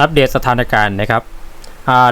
อัปเดตสถานการณ์นะครับ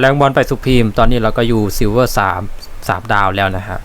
แรงบอลไปสุพีม ตอนนี้เราก็อยู่ซิลเวอร์สามสามดาวแล้วนะฮะ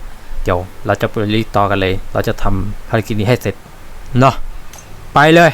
เดี๋ยวเราจะไปรีต่อกันเลย เราจะทำภารกิจนี้ให้เสร็จเนาะไปเลย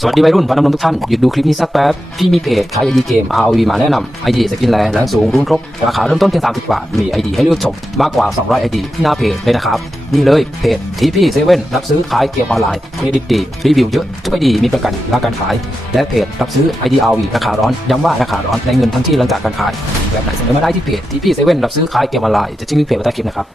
สวัสดีวัยรุ่นฟันน้ำนมทุกท่าน หยุดดูคลิปนี้สักแป๊บ พี่มีเพจขายไอดีเกม ROV มาแนะนำไอดีสกินแลแรงสูงรุ่นครบ ราคาเริ่มต้นเพียง 30 บาท มีไอดีให้เลือกชม มากกว่า 200ไอดีที่หน้าเพจเลยนะครับ นี่เลยเพจทีพีเซเว่นรับซื้อขายเกมออนไลน์เครดิตดีรีวิวเยอะทุกไอดีมีประกันราการขาย และเพจรับซื้อไอดี ROV ราคาร้อนย้ำว่าราคาร้อนในเงินทั้งที่หลังจากการขายแบบไหนเสนอมาได้ที่เพจทีพีเซเว่นรับซื้อขายเกมออนไลน์จะทิ้งลิงก์เพจไว้ใต้คลิปนะครับ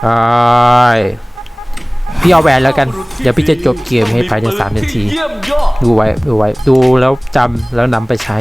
ใช่ พี่เอาแหวนแล้วกัน เดี๋ยวพี่จะจบเกมให้ภายในสามนาที ดูไว้ดูไว้ดูแล้วจำแล้วนำไปใช้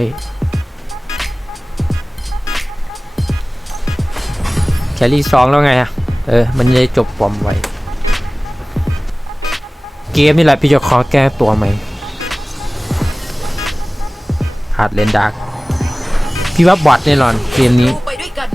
แครี่สองแล้วไงอะเออ มันจะจบปอมไว้ เกมนี่แหละพี่จะขอแก้ตัวไหมหัดเลนดักพี่ว่าบอทแน่นอนเกมนี้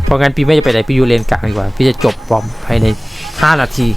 เพราะงั้นพี่ไม่จะไปไหนพี่อยู่เลนกลางดีกว่า พี่จะจบปอมภายใน 5 นาที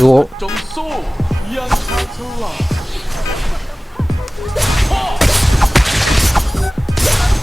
ดูจงสู้ยังชาฉลาด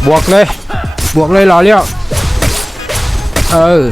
บวกเลย บวกเลยรอเลี้ยวเออ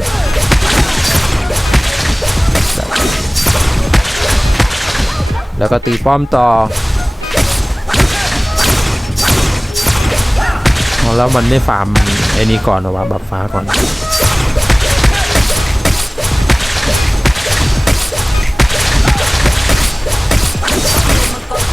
แล้วก็ตีป้อมต่อแล้วมันไม่ฟาร์มไอ้นี้ก่อนหรอวะบัฟฟ้าก่อน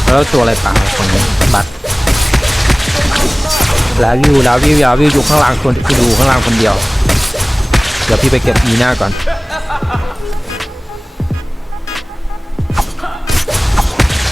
แล้วตัวอะไรป่าของบัตรแลาวิวลาวิวลาววิวอยู่ข้างล่างคนคือดูข้างล่างคนเดียว เดี๋ยวพี่ไปเก็บอีหน้าก่อน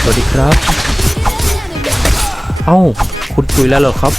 สวัสดีครับ เอ้าคุณตุยแล้วเหรอครับ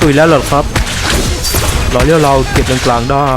ตุยแล้วเหรอครับรอเรียวเราเก็บตรงกลางได้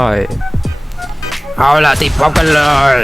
เอาล่ะติดพร้อมกันเลย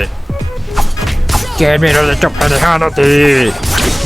เกมนี้เราจะจบภายใน5นาที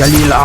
อย่าลีลา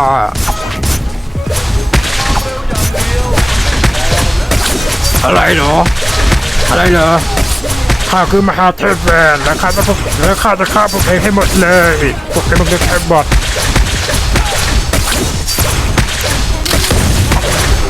อะไรเหรอ อะไรเหรอข้าคือมหาเทพแวนและข้าจะพวกและข้าจะฆ่าพวกเองให้หมดเลยพวกเองมันจะแค่บอท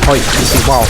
เฮ้ยสิว่าว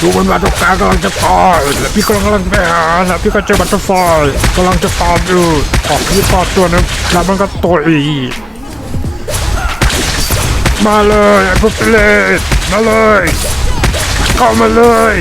ดูมันมาตรงกลางกำลังจะตายแล้วพี่กำลังไปหาแล้วพี่ก็เจอบัตเตอร์ฟลายกำลังจะฟาร์มอยู่ออกพี่ปอดตัวนึงแล้วมันก็ต่อย มาเลยไอ้พวกเลดมาเลยเข้ามาเลย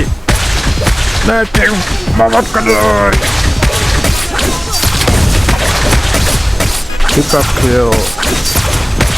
แน่จริงมาวัดกันเลยคิปกับคิว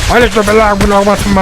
ไอ้เลยจะไปลากมันออกมาทำไม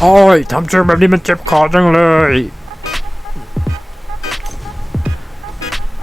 โอ้ยทำเชิงแบบนี้มันเจ็บคอจังเลย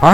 อะ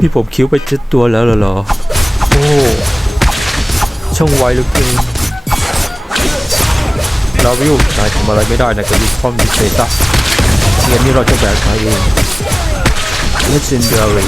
นี่ผมคิ้วไปเจ็ดตัวแล้วเหรอ โอ้ ช่างไวเหลือเกิน ลาวิวนายทำอะไรไม่ได้นะกับยุคป้อมดิเซต้าเกมนี้เราจะแบกนายเอง Legendary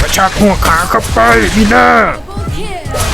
กระชากหัวขาเข้าไปพี่หน้า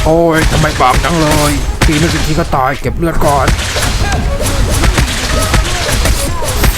โอ้ยทำไมบางจังเลยปีนึงทีก็ตายเก็บเลือดก่อน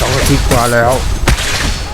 สองนาทีกว่าแล้ว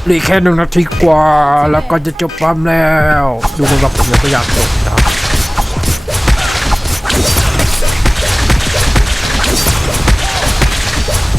เหลือแค่หนึ่งนาทีกว่า แล้วก็จะจบปั๊มแล้ว ดูมันแบบผมยังไม่อยากจบนะ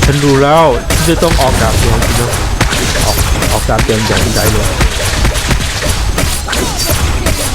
ฉันรู้แล้วที่จะต้องออกดาบเดียวจริงๆออกออกดาบเดียวอย่างใดเลย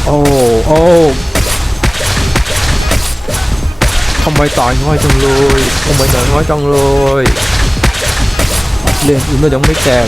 โอ้โอ้ทำไมตายง่อยจังเลยทำไมตายง่อยจังเลยเรียนอื่นมันยังไม่แตก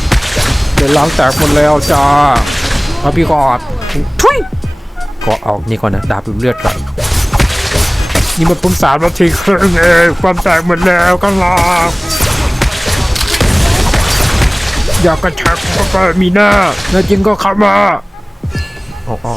เดี๋ยวล้างแตกหมดแล้วจ้าเอาพี่กอดทุยก็เอานี่ก่อนนะดาบดูเลือดก่อนนี่มันเพิ่งสามนาทีครึ่งเองความแตกหมดแล้วก็ลา อยากกระชักเข้าไปมีหน้าแน่จริงก็เข้ามาอ๋อ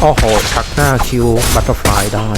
โอ้โหชักหน้าคิวบัตเตอร์ฟลายได้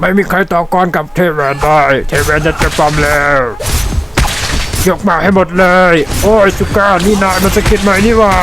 ไม่มีใครต่อกรกับเทพแวนได้ เทพแวนจะจะปลอมแล้ว ยกมาให้หมดเลย โอ้ยสุก้านี่นายมันสกิดใหม่นี่ว่า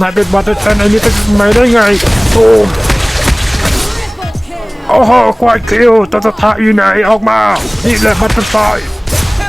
นายเป็นบัตเตอร์แทนไอ้นี่เป็นใหม่ได้ไงตูม โอ้โหควายคิวตัวสถาอยู่ไหนออกมา นี่แหละบัตเตอร์ไฟ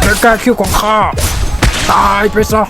เป็นการคิวของข้า ตายไปซะ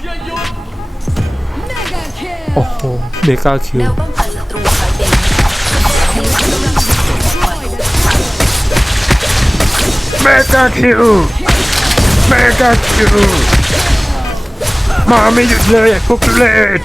Mega kill โอ้โหเมกาคิวแนวป้องกันศัตรูกลายเป็นเมกาคิวเมกาคิวมาไม่หยุดเลยไอ้พวกเลด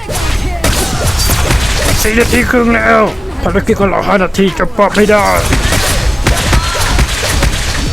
สี่นาทีครึ่งแล้วภารกิจของเราห้านาทีจะปอบไม่ได้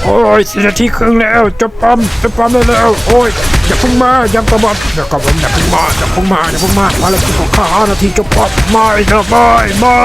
โอ้ยสี่นาทีครึ่งแล้วจะปั๊มจะปั๊มได้แล้วโอ้ยอย่าพิ่งมายังกระบอกอย่ากระบอกอย่าพิ่งมาอย่าพิ่งมาอย่าพิ่งมาภารกิจของข้าห้านาทีจะปั๊มไม่นะไม่ไม่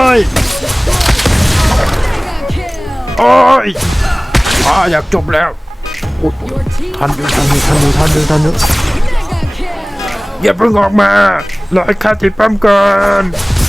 โอ้ยอาอยากจบแล้วทันอยู่ทันอยู่ทันอยู่ทันอยู่ทันอยู่อย่าเพิ่งออกมารอให้ข้าติดปั๊มก่อน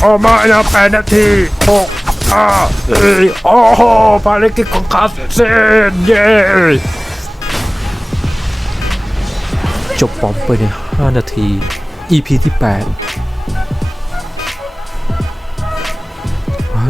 ออกมานะแปดนาทีหก ห้าสี่โอ้โหภารกิจของข้าเสร็จเย้จบปอมไปใน 5 นาที EP ที่ 8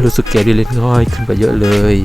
รู้สึกเกมด้เล่นง่ายขึ้นไปเยอะเลย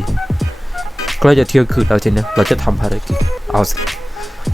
ใกล้จะเที่ยงคืนแล้วทีเนี้ยเราจะทำภารกิจ เอาสิ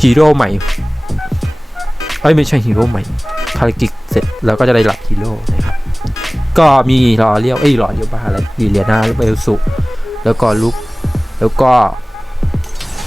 ฮีโร่ใหม่เอ้ไม่ใช่ฮีโร่ใหม่ ภารกิจเสร็จเราก็จะได้หลับฮีโร่นะครับ ก็มีรอเรียวเอ้ยรอเรียวบ้าอะไรมีเลียนาเบลสุแล้วก็ลุกแล้วก็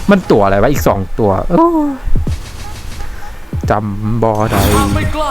มันตัวอะไรวะอีกสองตัวจำบอได้หากไม่กล้า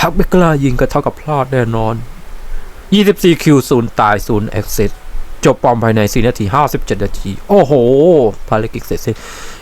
ฮักไม่กล้ายิงก็เท่ากับพลาดแน่นอน 24คิวศูนย์ตายศูนย์เอ็กซิสจบปอมภายใน 4 นาที 57 นาที โอ้โห ภารกิจเสร็จสิ้น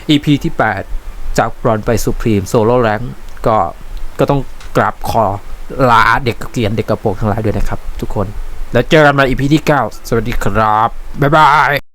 EP ที่ 8 จากบรอนไปสุพรีมโซโล่แรงก็ก็ต้องกราบคอ ลาเด็กเกรียนเด็กกระโปรงทั้งหลายด้วยนะครับ ทุกคน แล้วเจอกันใหมา EP ที่ 9 สวัสดีครับ บ๊ายบาย